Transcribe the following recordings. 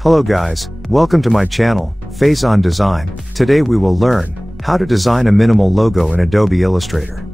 Hello guys, welcome to my channel, Faizan Design. Today we will learn how to design a minimal logo in Adobe Illustrator.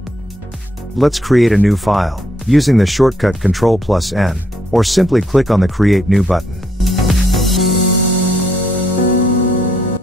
Let's create a new file using the shortcut Ctrl plus N, or simply click on the Create New button.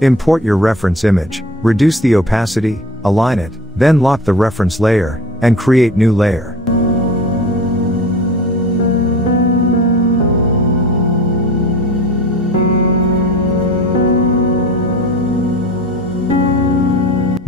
Import your reference image, reduce the opacity, align it, then lock the reference layer, and create new layer.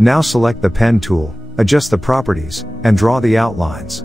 Now select the pen tool, adjust the properties, and draw the outlines.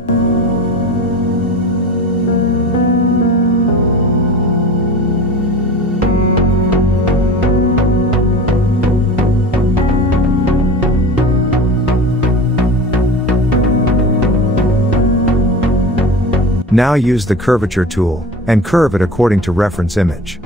Now use the curvature tool, and curve it according to reference image.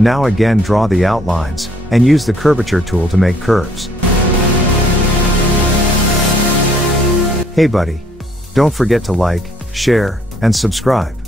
Now again draw the outlines, and use the curvature tool to make curves. Hey buddy! Don't forget to like, share, and subscribe.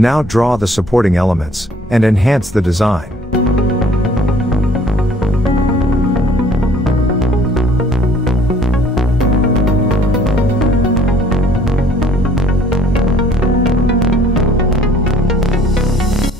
Now draw the supporting elements, and enhance the design.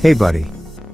Hey buddy!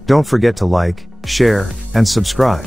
Don't forget to like, share, and subscribe.